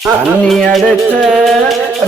தண்ணி அடைச்ச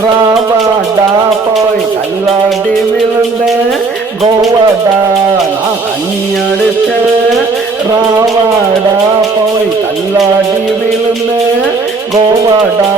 ராவாடா போய் கல்லாடி விழுந்த கோவாடா. நான் தண்ணி அடைச்ச ராவாடா போய் கல்லாடி விழுந்த கோவாடா.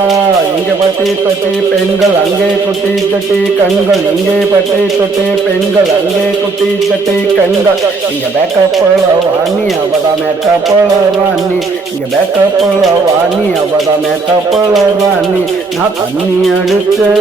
இங்கே பட்டி தொட்டி பெண்கள் அங்கே குட்டி கட்டி கண்கள். இங்கே பட்டி தொட்டி பெண்கள் அங்கே குட்டி கட்டி கண்கள். இங்கே பேக்கப் வாணி அவதா மேக்கப் ராணி இங்கே பேக்கப் வாணி அவதா மேக்கப் ராணி நான் தண்ணி அடிச்சு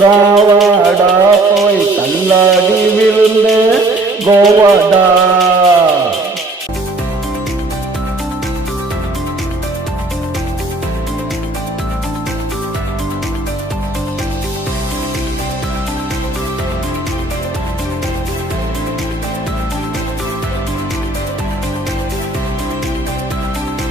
ராவாடா. போய் தள்ளாடி விழுந்த கோவாடா.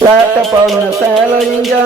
சேட்ட பண்ண சேலை இங்க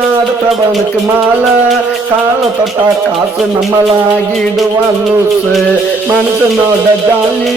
மாலை. காலை தொட்டா காசு நம்மளாகிடுவான் லூசு. மனுஷனோட ஜாலி.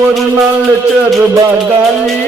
ஒரு நாள் லட்சம் ரூபாய் காலி.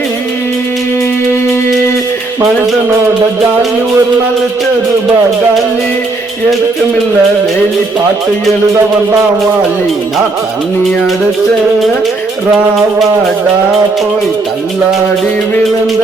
மனுஷனோட ஜாலி ஒரு நாள் லட்சம் ரூபாய் காலி. எதுக்கும் இல்லை வேலி பாட்டு எழுத வந்தான் வாலி. நான் தண்ணி அடிச்சேன். ராவாடா போய் தள்ளாடி விழுந்த.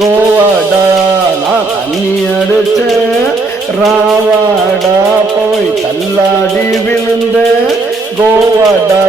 கோவாடா நான் தண்ணி அடிச்சேன் ராவாடா போய் தள்ளாடி விழுந்த. கோவாடா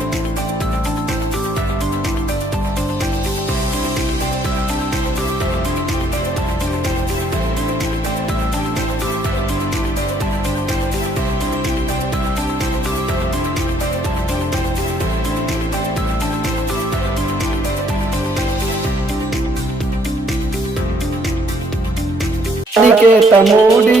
ಗಾಡಿಕೇತ ಮೂಡಿ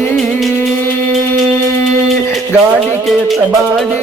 ಗಾಡಿಕೇತ ಬಾಡಿ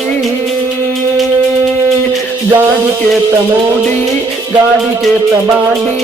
ಜಾಡಿಕೇತ ಮೂಡಿ ಗಾಡಿಕೇತ ಬಾಡಿ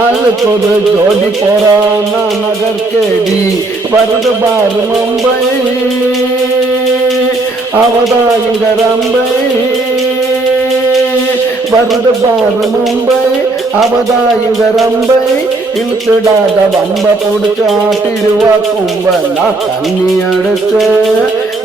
ಆಲ್ಕೊದು ಜೋಡಿ ಪೊರಾಣ ನಗರ್ ಕೇಡಿ ಬರದು ಬಾರ್ ಮುಂಬೈ ಅವದಾಗಿಂದ ರಂಬೈ ಬರದು ಬಾರ್ ಮುಂಬೈ அவதாயுத ரம்பை இழுத்துடாத வம்ப பிடிச்சு ஆட்டிடுவா கும்பலா தண்ணி அடிச்சு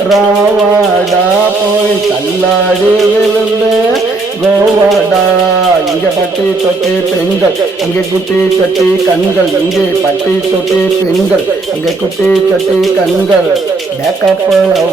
ராவாடா போய் தள்ளாடி விழுந்த கோவாடா இங்க பட்டி தொட்டி பெண்கள் அங்கே குட்டி தட்டி கண்கள் இங்கே பட்டி தொட்டி பெண்கள் அங்கே குட்டி தட்டி கண்கள் பேக்கப்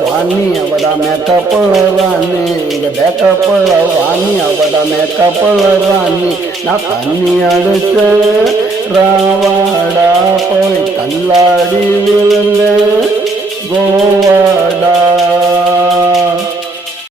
வாணி அவதா மேக்கப் ராணி இங்க பேக்கப் அவதா மேக்கப் நான் தண்ணி அடிச்சு ராவாடா